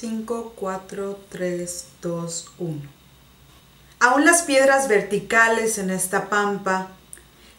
5, 4, 3, 2, 1. Aún las piedras verticales en esta pampa,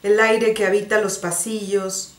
el aire que habita los pasillos,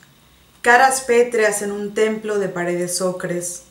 caras pétreas en un templo de paredes ocres.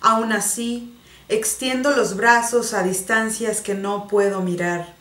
Aún así, extiendo los brazos a distancias que no puedo mirar.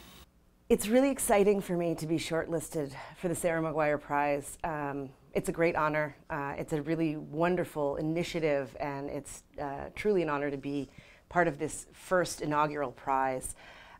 It's really exciting for me to be shortlisted for the Sarah Maguire Prize. Um, it's a great honor. Uh, it's a really wonderful initiative, and it's uh, truly an honor to be part of this first inaugural prize.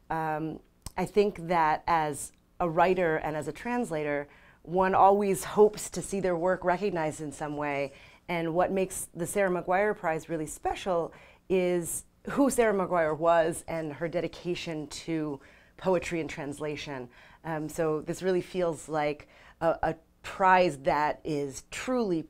Um, I think that as a writer and as a translator, one always hopes to see their work recognized in some way. And what makes the Sarah Maguire Prize really special is who Sarah Maguire was and her dedication to poetry and translation. Um, so this really feels like a, a prize that is truly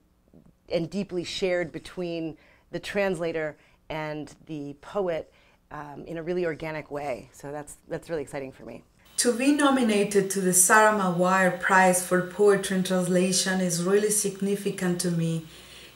and deeply shared between the translator and the poet um, in a really organic way. So that's, that's really exciting for me. To be nominated to the Sarah Maguire Prize for Poetry and Translation is really significant to me.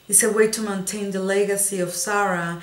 It's a way to maintain the legacy of Sarah.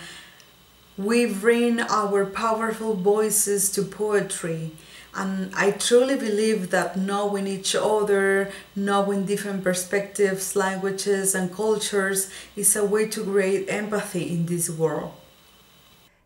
We bring our powerful voices to poetry and I truly believe that knowing each other, knowing different perspectives, languages, and cultures is a way to create empathy in this world.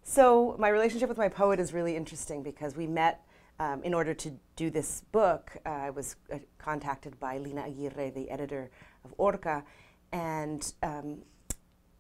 So, my relationship with my poet is really interesting because we met um, in order to do this book. Uh, I was uh, contacted by Lina Aguirre, the editor of Orca, and um,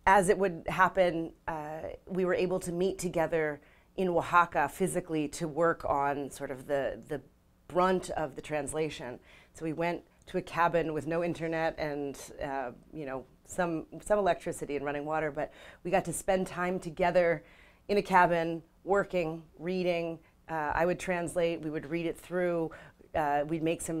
as it would happen, uh, we were able to meet together in Oaxaca physically to work on sort of the, the brunt of the translation. So we went to a cabin with no internet and uh, you know some some electricity and running water, but we got to spend time together in a cabin, working, reading. Uh, I would translate. We would read it through. Uh, we'd make some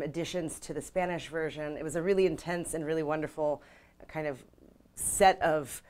additions to the Spanish version. It was a really intense and really wonderful kind of set of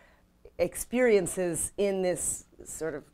experiences in this sort of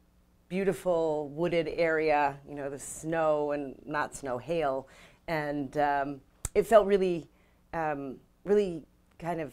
beautiful wooded area, you know, the snow and not snow, hail. And um, it felt really, um, really kind of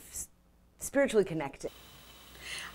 spiritually connected.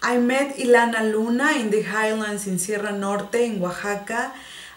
I met Ilana Luna in the highlands in Sierra Norte in Oaxaca.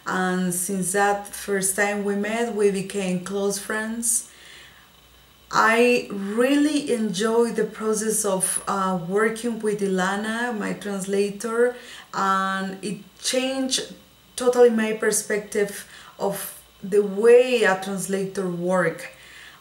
And since that first time we met, we became close friends. I really enjoy the process of uh, working with Ilana, my translator, and it changed totally my perspective of the way a translator work.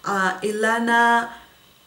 Uh, Ilana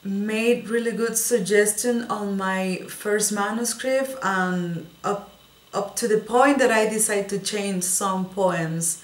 made really good suggestion on my first manuscript and up, up to the point that I decided to change some poems.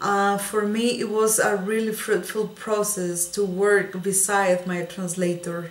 Uh, for me, it was a really fruitful process to work beside my translator.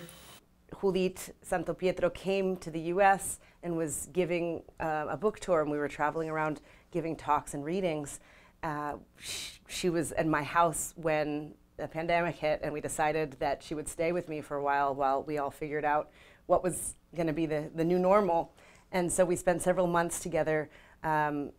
Judith Santopietro came to the US and was giving uh, a book tour, and we were traveling around giving talks and readings. Uh, she, she was in my house when the pandemic hit, and we decided that she would stay with me for a while while we all figured out what was going to be the, the new normal. And so we spent several months together um,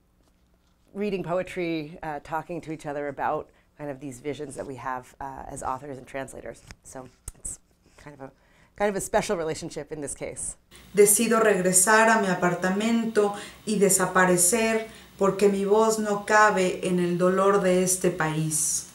reading poetry, uh, talking to each other about kind of these visions that we have uh, as authors and translators. So it's kind of a kind of a special relationship in this case. Decido regresar a mi apartamento y desaparecer porque mi voz no cabe en el dolor de este país.